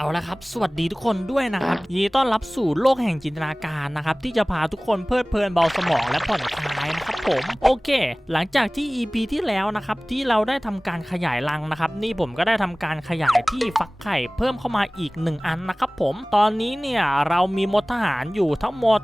เอาละครับ สวัสดีทุกคนด้วยนะครับยินดีต้อนรับสู่โลกแห่งจินตนาการนะครับ ที่จะพาทุกคนเพลิดเพลินเบาสมองและผ่อนคลายนะครับผม โอเค หลังจากที่ EP ที่แล้วนะครับ ที่เราได้ทำการขยายรังนะครับ นี่ผมก็ได้ทำการขยายที่ฟักไข่เพิ่มเข้ามาอีก 1 อันนะครับผม ตอนนี้เนี่ยเรามีมดทหารอยู่ทั้งหมด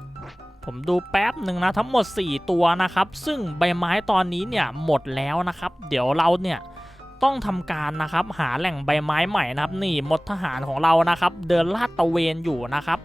ผมดูแป๊บหนึ่งนะทั้งหมด 4 ตัวนะครับ ซึ่งใบไม้ตอนนี้เนี่ยหมดแล้วนะครับ เดี๋ยวเราเนี่ย ต้องทำการนะครับหาแหล่งใบไม้ใหม่นะครับนี่มดทหารของเรานะครับ เดินลาดตะเวนอยู่นะครับ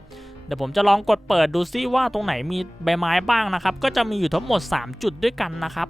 เดี๋ยวผมจะลองกดเปิดดูซิว่าตรงไหนมีใบไม้บ้างนะครับ ก็จะมีอยู่ทั้งหมด 3 จุดด้วยกันนะครับ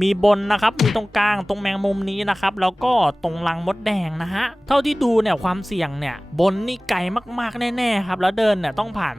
มีบนนะครับมีตรงกลางตรงแมงมุมนี้นะครับ แล้วก็ตรงรังมดแดงนะฮะเท่าที่ดูเนี่ยความเสี่ยงเนี่ยบนนี่ไกลมากๆแน่ๆครับแล้วเดินเนี่ยต้องผ่าน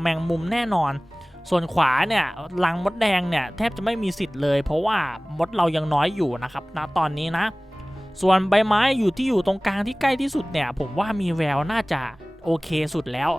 แมงมุมแน่นอนส่วนขวาเนี่ยรังมดแดงเนี่ยแทบจะไม่มีสิทธิ์เลย เพราะว่ามดเรายังน้อยอยู่นะครับณตอนนี้นะ ส่วนใบไม้อยู่ที่อยู่ตรงกลางที่ใกล้ที่สุดเนี่ย ผมว่ามีแววน่าจะโอเคสุดแล้ว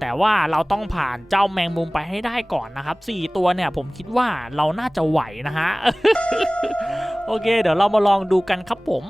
แต่ว่าเราต้องผ่านเจ้าแมงมุมไปให้ได้ก่อนนะครับ 4 ตัวเนี่ยผมคิดว่าเราน่าจะไหวนะฮะ โอเค เดี๋ยวเรามาลองดูกันครับผม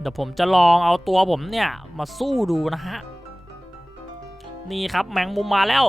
เดี๋ยวผมจะลองเอาตัวผมเนี่ยมาสู้ดูนะฮะ นี่ครับแมงมุมมาแล้ว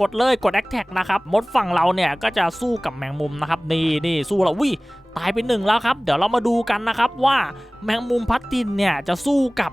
กดเลยกดแอคแท็กนะครับ มดฝั่งเราเนี่ยก็จะสู้กับแมงมุมนะครับ นี่นี่สู้แล้ววิ ตายไปหนึ่งแล้วครับ เดี๋ยวเรามาดูกันนะครับว่าแมงมุมพัดดินเนี่ยจะสู้กับ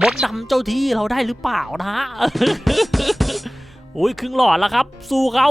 มดดำเจ้าที่เราได้หรือเปล่านะฮะอุ้ยครึ่งหลอดแล้วครับ สู้เขา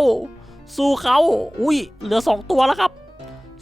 สู้เขาอุ้ยเหลือสองตัวแล้วครับ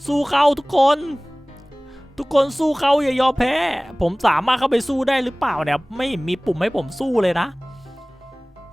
สู้เขาทุกคน ทุกคนสู้เขาอย่ายอมแพ้ ผมสามารถเข้าไปสู้ได้หรือเปล่าเนี่ย ไม่มีปุ่มให้ผมสู้เลยนะ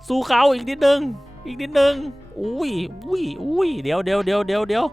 สู้เขาอีกนิดนึง อีกนิดนึง อุ้ยอุ้ยอุ้ยเดี๋ยวเดี๋ยวเดี๋ยวเดี๋ยวเดี๋ยว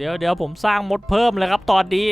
เดี๋ยวเดี๋ยวผมสร้างมดเพิ่มเลยครับตอนนี้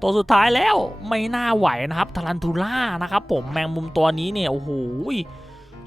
ตัวสุดท้ายแล้วไม่น่าไหวนะครับทารันทูล่านะครับ ผมแมงมุมตัวนี้เนี่ยโอ้โห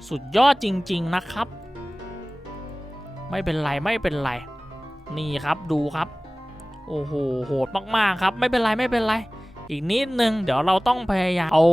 สุดยอดจริง ๆนะครับ ไม่เป็นไรไม่เป็นไร นี่ครับดูครับ โอ้โหโหดมากๆครับ ไม่เป็นไรไม่เป็นไร อีกนิดนึงเดี๋ยวเราต้องพยายามเอา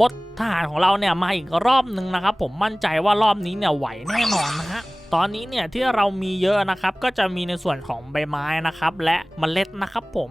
มดทหารของเราเนี่ยมาอีกรอบนึงนะครับ ผมมั่นใจว่ารอบนี้เนี่ยไหวแน่นอนนะฮะ ตอนนี้เนี่ยที่เรามีเยอะนะครับ ก็จะมีในส่วนของใบไม้นะครับ และเมล็ดนะครับผม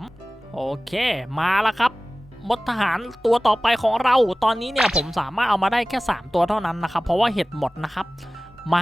โอเค มาแล้วครับมดทหารตัวต่อไปของเรา ตอนนี้เนี่ยผมสามารถเอามาได้แค่ 3 ตัวเท่านั้นนะครับ เพราะว่าเห็ดหมดนะครับ มา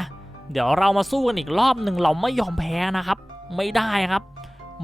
เดี๋ยวเรามาสู้กันอีกรอบหนึ่งเราไม่ยอมแพ้นะครับ ไม่ได้ครับ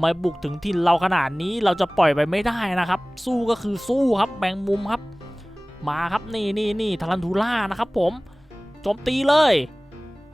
มาบุกถึงถิ่นเราขนาดนี้เราจะปล่อยไปไม่ได้นะครับ สู้ก็คือสู้ครับแมงมุมครับ มาครับนี่นี่นี่ทารันทูล่านะครับ ผมโจมตีเลย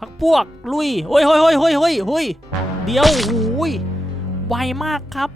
พักพวกลุยเฮ้ยเฮ้ยเฮ้ยเฮ้ยเฮ้ยเฮ้ยเดี๋ยวโอ้ยไวมากครับ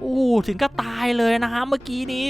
โอ้ถึงก็ตายเลยนะฮะเมื่อกี้นี้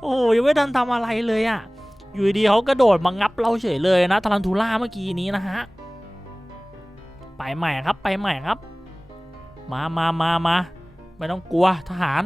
โอ้ยังไม่ทันทำอะไรเลยอะ่ะ อยู่ดีเขากระโดดมางับเราเฉยเลยนะทารันทูล่าเมื่อกี้นี้นะฮะไปใหม่ครับไปใหม่ครับ มามามามาไม่ต้องกลัวทหาร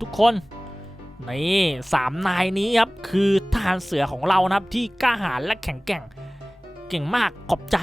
ทุกคนนี่สามนายนี้ครับคือทหารเสือของเรานะครับที่กล้าหาญและแข็งแกร่ง เก่งมากขอบใจ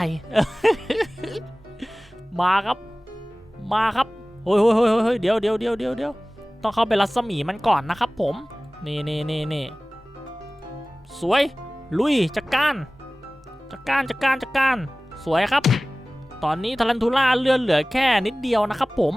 มาครับ มาครับโอ้ยโอ้ยโอ้ยโอ้ยเดี๋ยวเดี๋ยวเดี๋ยวเดี๋ยวเดี๋ยวต้องเข้าไปรัศมีมันก่อนนะครับ ผม นี่นี่นี่นี่สวย ลุยจัดการจัดการจัดการจัดการ สวยครับ ตอนนี้ทารันทูล่าเลื่อนเหลือแค่นิดเดียวนะครับ ผม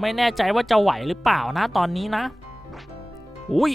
ไม่แน่ใจว่าจะไหวหรือเปล่านะตอนนี้นะ อุ้ย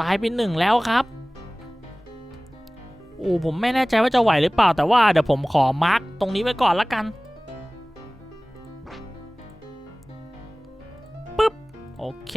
ตายไปหนึ่งแล้วครับ อ้ผมไม่แน่ใจว่าจะไหวหรือเปล่าแต่ว่าเดี๋ยวผมขอมาร์กตรงนี้ไว้ก่อนละกันปึ๊บโอเค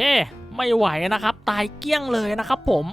ไม่ไหวนะครับ ตายเกลี้ยงเลยนะครับผม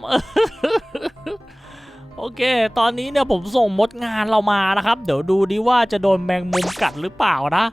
โอเค ตอนนี้เนี่ยผมส่งมดงานเรามานะครับ เดี๋ยวดูดิว่าจะโดนแมงมุมกัดหรือเปล่านะ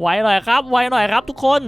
ไวหน่อยครับ ไวหน่อยครับ ทุกคน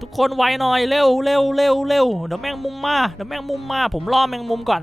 ทุกคนไวหน่อยเร็วเร็วเร็วเร็วเดี๋ยวแมงมุมมา เดี๋ยวแมงมุมมา ผมล่อแมงมุมก่อน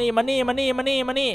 นี่มานี่มานี่มานี่มานี่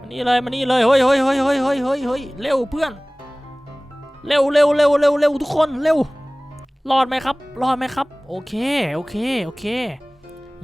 มานี่เลยมานี่เลยเฮ้ยเฮ้ยเฮ้ยเฮ้ยเฮ้ยเฮ้ยเฮ้ยเร็วเพื่อน เร็วเร็วเร็วเร็วเร็วทุกคนเร็วรอดไหมครับรอดไหมครับ โอเคโอเคโอเค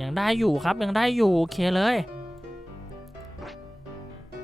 ยังได้อยู่ครับยังได้อยู่โอเคเลย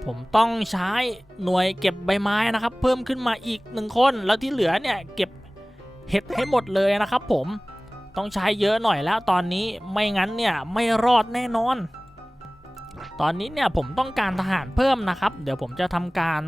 ผมต้องใช้หน่วยเก็บใบไม้นะครับ เพิ่มขึ้นมาอีกหนึ่งคนแล้วที่เหลือเนี่ยเก็บเห็ดให้หมดเลยนะครับ ผมต้องใช้เยอะหน่อยแล้วตอนนี้ไม่งั้นเนี่ยไม่รอดแน่นอน ตอนนี้เนี่ยผมต้องการทหารเพิ่มนะครับ เดี๋ยวผมจะทำการ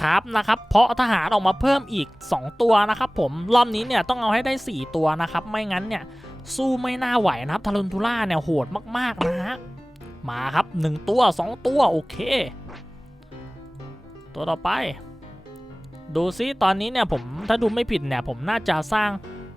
ครับนะครับ เพราะทหารออกมาเพิ่มอีก 2 ตัวนะครับ ผมรอบนี้เนี่ยต้องเอาให้ได้ 4 ตัวนะครับ ไม่งั้นเนี่ยสู้ไม่น่าไหวนะครับทารุนทุล่าเนี่ยโหดมากๆนะฮะมาครับ 1 ตัว 2 ตัวโอเค ตัวต่อไป ดูซิตอนนี้เนี่ยผมถ้าดูไม่ผิดเนี่ยผมน่าจะสร้าง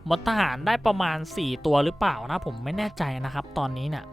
มดทหารได้ประมาณ 4 ตัวหรือเปล่านะ ผมไม่แน่ใจนะครับ ตอนนี้เนี่ย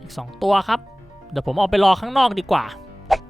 อีก 2 ตัวครับ เดี๋ยวผมเอาไปรอข้างนอกดีกว่า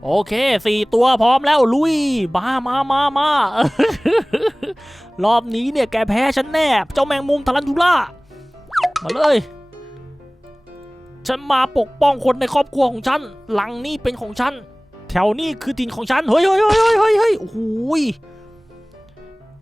โอเคสี่ตัวพร้อมแล้วลุยมามามา มารอบนี้เนี่ยแกแพ้ฉันแน่ เจ้าแมงมุมทารันทูล่า มาเลย ฉันมาปกป้องคนในครอบครัวของฉัน หลังนี่เป็นของฉัน แถวนี้คือถิ่นของฉัน เฮ้ยเฮ้ยเฮ้ยเฮ้ยเฮ้ยโอ้โหย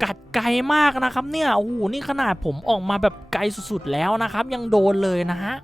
กัดไกลมากนะครับเนี่ย โอ้โห นี่ขนาดผมออกมาแบบไกลสุดๆแล้วนะครับ ยังโดนเลยนะฮะ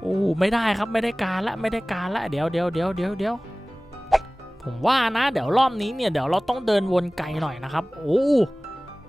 โอ้ไม่ได้ครับไม่ได้การละไม่ได้การละเดี๋ยวเดี๋ยวเดี๋ยวเดี๋ยวเดี๋ยวผมว่านะเดี๋ยวรอบนี้เนี่ยเดี๋ยวเราต้องเดินวนไกลหน่อยนะครับ โอ้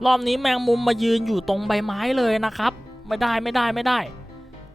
รอบนี้แมงมุมมายืนอยู่ตรงใบไม้เลยนะครับ ไม่ได้ไม่ได้ไม่ได้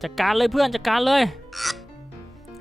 จัดการเลยเพื่อนจัดการเลย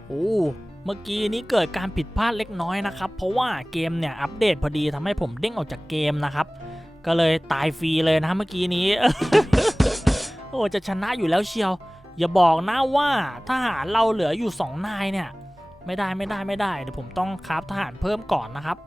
โอ้เมื่อกี้นี้เกิดการผิดพลาดเล็กน้อยนะครับ เพราะว่าเกมเนี่ยอัปเดตพอดีทำให้ผมเด้งออกจากเกมนะครับ ก็เลยตายฟรีเลยนะเมื่อกี้นี้ โอ้จะชนะอยู่แล้วเชียว อย่าบอกนะว่าทหารเราเหลืออยู่ 2 นายเนี่ย ไม่ได้ไม่ได้ไม่ได้เดี๋ยวผมต้องคราฟทหารเพิ่มก่อนนะครับ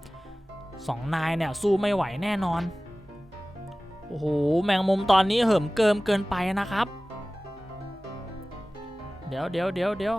2 นายเนี่ยสู้ไม่ไหวแน่นอน โอ้โหแมงมุมตอนนี้เหิมเกิมเกินไปนะครับ เดี๋ยวเดี๋ยวเดี๋ยวเดี๋ยว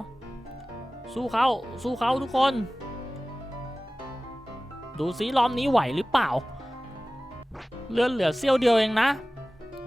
สู้เขาสู้เขาทุกคน ดูซิรอบนี้ไหวหรือเปล่า เลือดเหลือเสี้ยวเดียวเองนะ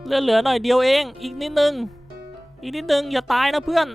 เลือดเหลือหน่อยเดียวเองอีกนิดนึง อีกนิดนึงอย่าตายนะเพื่อน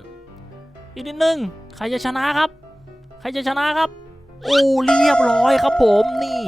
อีกนิดนึงใครจะชนะครับ ใครจะชนะครับ โอ้เรียบร้อยครับผมนี่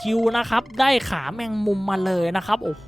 คิวนะครับได้ขาแมงมุมมาเลยนะครับโอ้โห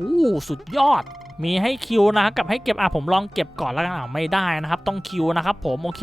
สุดยอด มีให้คิวนะกับให้เก็บอะผมลองเก็บก่อนแล้วกันอะไม่ได้นะครับ ต้องคิวนะครับ ผมโอเค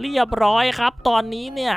เรียบร้อยครับ ตอนนี้เนี่ย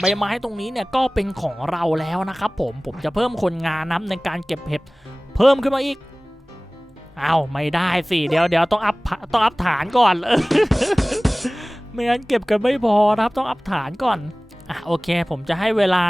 ใบไม้ตรงนี้เนี่ยก็เป็นของเราแล้วนะครับ ผมผมจะเพิ่มคนงานนะครับในการเก็บเห็บเพิ่มขึ้นมาอีก เอาไม่ได้สิเดี๋ยวเดี๋ยวต้องอัพต้องอัพฐานก่อนไม่งั้นเก็บกันไม่พอนะครับต้องอัพฐานก่อนอะโอเค ผมจะให้เวลา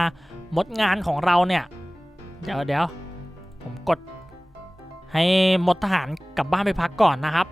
มดงานของเราเนี่ย เดี๋ยวเดี๋ยวผมกด ให้มดทหารกลับบ้านไปพักก่อนนะครับ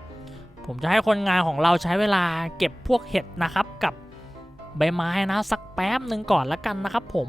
ผมจะให้คนงานของเราใช้เวลาเก็บพวกเห็ดนะครับกับใบไม้นะสักแป๊บหนึ่งก่อนละกันนะครับผม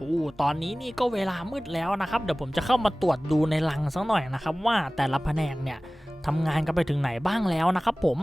โอ้ตอนนี้นี่ก็เวลามืดแล้วนะครับ เดี๋ยวผมจะเข้ามาตรวจดูในรังสักหน่อยนะครับ ว่าแต่ละแผนกเนี่ยทำงานกันไปถึงไหนบ้างแล้วนะครับ ผม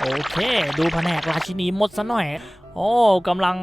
โอเค ดูแผนกราชินีมดซะหน่อย โอ้กำลัง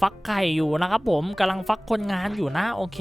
ฟักไข่อยู่นะครับผมกำลังฟักคนงานอยู่นะโอเค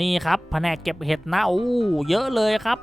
นี่ครับแผนกเก็บเห็ดนะโอ้เยอะเลยครับ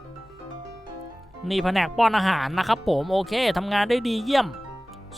นี่แผนกป้อนอาหารนะครับผมโอเคทำงานได้ดีเยี่ยม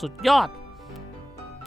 สุดยอด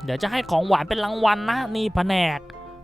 เดี๋ยวจะให้ของหวานเป็นรางวัลนะนี่แผนก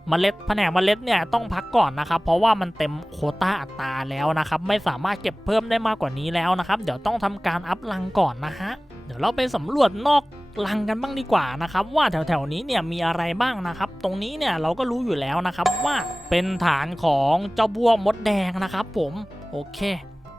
เมล็ดแผนกเมล็ดเนี่ยต้องพักก่อนนะครับ เพราะว่ามันเต็มโคต้าอัตราแล้วนะครับ ไม่สามารถเก็บเพิ่มได้มากกว่านี้แล้วนะครับ เดี๋ยวต้องทำการอัพรังก่อนนะฮะ เดี๋ยวเราไปสำรวจนอกรังกันบ้างดีกว่านะครับ ว่าแถวๆนี้เนี่ยมีอะไรบ้างนะครับ ตรงนี้เนี่ยเราก็รู้อยู่แล้วนะครับว่าเป็นฐานของเจ้าบัวมดแดงนะครับ ผมโอเค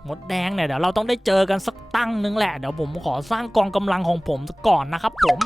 มดแดงเนี่ยเดี๋ยวเราต้องได้เจอกันสักตั้งหนึงแหละเดี๋ยวผมขอสร้างกองกำลังของผมก่อนนะครับ ผม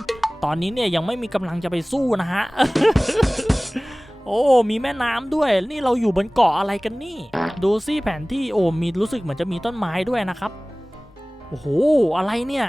ตอนนี้เนี่ยยังไม่มีกำลังจะไปสู้นะฮะ โอ้ มีแม่น้ำด้วย นี่เราอยู่บนเกาะอะไรกันนี่ ดูซิแผนที่โอ้มีรู้สึกเหมือนจะมีต้นไม้ด้วยนะครับ โอ้โห อะไรเนี่ย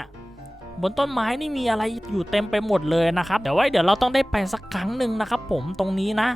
บนต้นไม้นี่มีอะไรอยู่เต็มไปหมดเลยนะครับ เดี๋ยวไว้เดี๋ยวเราต้องได้ไปสักครั้งหนึ่งนะครับ ผมตรงนี้นะ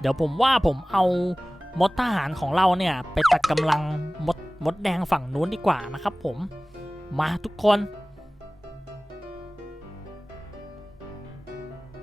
เดี๋ยวผมว่าผมเอามดทหารของเราเนี่ย ไปตัดกำลังมดมดแดงฝั่งนู้นดีกว่านะครับ ผม มาทุกคน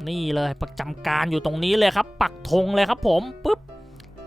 นี่เลยประจำการอยู่ตรงนี้เลยครับ ปักธงเลยครับผมปุ๊บ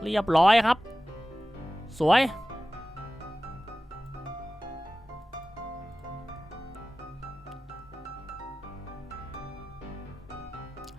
เรียบร้อยครับ สวย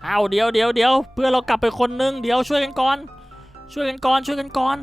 เอาเดี๋ยวเดี๋ยวเดี๋ยวเพื่อเรากลับไปคนนึงเดี๋ยวช่วยกันก่อน ช่วยกันก่อนช่วยกันก่อน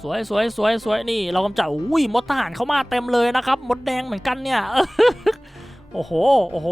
สวยสวยสวยสวยนี่ เรากำจัดอุ้ยมดทหารเข้ามาเต็มเลยนะครับ มดแดงเหมือนกันเนี่ย โอ้โห โอ้โห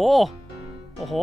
โอ้โห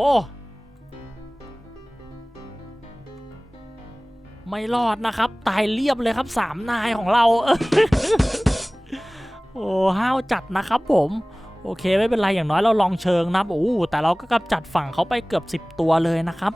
ไม่รอดนะครับ ตายเรียบเลยครับสามนายของเรา โอ้ห้าวจัดนะครับผมโอเคไม่เป็นไรอย่างน้อยเราลองเชิงนะโอ้แต่เราก็กำจัดฝั่งเขาไปเกือบ 10 ตัวเลยนะครับ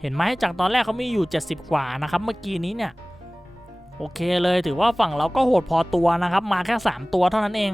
เห็นไหมจากตอนแรกเขามีอยู่ 70 กว่านะครับ เมื่อกี้นี้เนี่ย โอเคเลยถือว่าฝั่งเราก็โหดพอตัวนะครับ มาแค่ 3 ตัวเท่านั้นเอง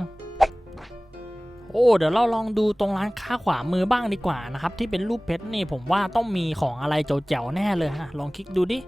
โอ้เดี๋ยวเราลองดูตรงร้านค้าขวามือบ้างดีกว่านะครับ ที่เป็นรูปเพชรนี่ผมว่าต้องมีของอะไรเจ๋วๆแน่เลยฮะลองคลิกดูดิ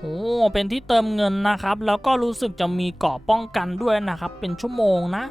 โอ้เป็นที่เติมเงินนะครับ แล้วก็รู้สึกจะมีเกาะป้องกันด้วยนะครับ เป็นชั่วโมงนะ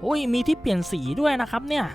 โอ้ยมีที่เปลี่ยนสีด้วยนะครับเนี่ย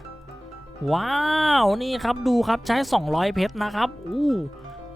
ว้าวนี่ครับดูครับใช้ 200 เพชรนะครับอู้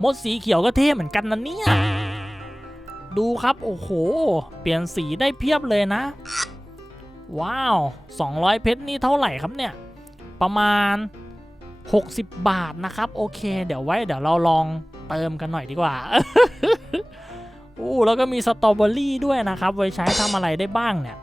มดสีเขียวก็เท่เหมือนกันนะเนี่ย ดูครับโอ้โห เปลี่ยนสีได้เพียบเลยนะ ว้าว 200 เพชรนี่เท่าไหร่ครับเนี่ย ประมาณ 60 บาทนะครับ โอเค เดี๋ยวไว้เดี๋ยวเราลอง เติมกันหน่อยดีกว่าอู้แล้วก็มีสตรอเบอรี่ด้วยนะครับ ไว้ใช้ทำอะไรได้บ้างเนี่ย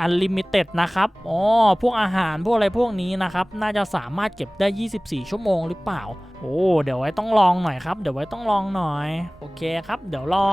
อันลิมิเต็ดนะครับ อ๋อ พวกอาหารพวกอะไรพวกนี้นะครับ น่าจะสามารถเก็บได้ 24 ชั่วโมงหรือเปล่า โอ้ เดี๋ยวไว้ต้องลองหน่อยครับ เดี๋ยวไว้ต้องลองหน่อย โอเคครับ เดี๋ยวรอ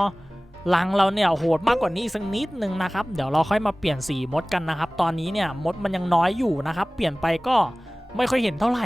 ลังเราเนี่ยโหดมากกว่านี้สักนิดนึงนะครับ เดี๋ยวเราค่อยมาเปลี่ยนสีมดกันนะครับ ตอนนี้เนี่ยมดมันยังน้อยอยู่นะครับ เปลี่ยนไปก็ไม่ค่อยเห็นเท่าไหร่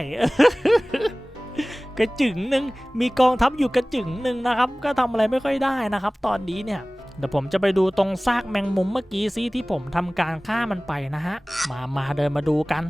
กระจึงหนึ่งมีกองทัพอยู่กระจึงหนึ่งนะครับ ก็ทำอะไรไม่ค่อยได้นะครับ ตอนนี้เนี่ยเดี๋ยวผมจะไปดูตรงซากแมงมุมเมื่อกี้ซิที่ผมทำการฆ่ามันไปนะฮะมามาเดินมาดูกัน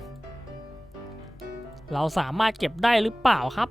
เราสามารถเก็บได้หรือเปล่าครับ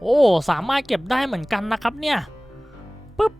โอ้สามารถเก็บได้เหมือนกันนะครับเนี่ยปึ๊บ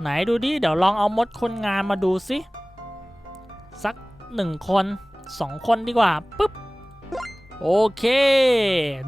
ไหนดูดิเดี๋ยวลองเอามดคนงานมาดูสิสักหนึ่งคนสองคนดีกว่าปึ๊บโอเค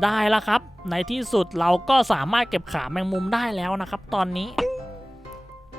ได้แล้วครับ ในที่สุดเราก็สามารถเก็บขาแมงมุมได้แล้วนะครับ ตอนนี้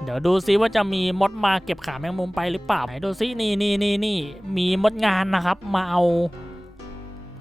เดี๋ยวดูซิว่าจะมีมดมาเก็บขาแมงมุมไปหรือเปล่าไหนดูซินี่นี่นี่นี่มีมดงานนะครับ มาเอา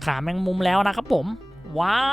ขาแมงมุมแล้วนะครับผม ว้า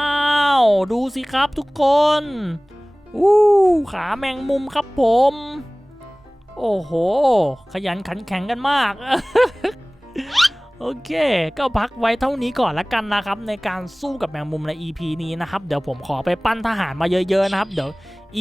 ว ดูสิครับทุกคนอู้ขาแมงมุมครับผม โอ้โห ขยันขันแข็งกันมาก โอเค ก็พักไว้เท่านี้ก่อนละกันนะครับ ในการสู้กับแมงมุมใน EP นี้นะครับ เดี๋ยวผมขอไปปั้นทหารมาเยอะๆนะครับ เดี๋ยว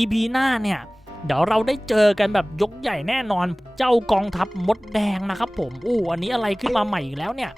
EP หน้าเนี่ยเดี๋ยวเราได้เจอกันแบบยกใหญ่แน่นอน เจ้ากองทัพมดแดงนะครับ ผมอู้อันนี้อะไรขึ้นมาใหม่อีกแล้วเนี่ย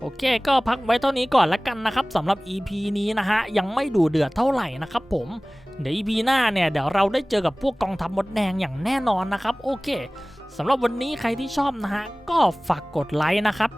โอเค ก็พักไว้เท่านี้ก่อนละกันนะครับสำหรับ EP นี้นะฮะยังไม่ดูเดือดเท่าไหร่นะครับผมเดี๋ยว EP หน้าเนี่ยเดี๋ยวเราได้เจอกับพวกกองทัพมดแดงอย่างแน่นอนนะครับ โอเคสำหรับวันนี้ใครที่ชอบนะฮะก็ฝากกดไลค์นะครับ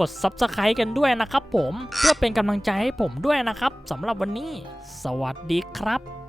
กด Subscribe กันด้วยนะครับผม เพื่อเป็นกำลังใจให้ผมด้วยนะครับสำหรับวันนี้ สวัสดีครับ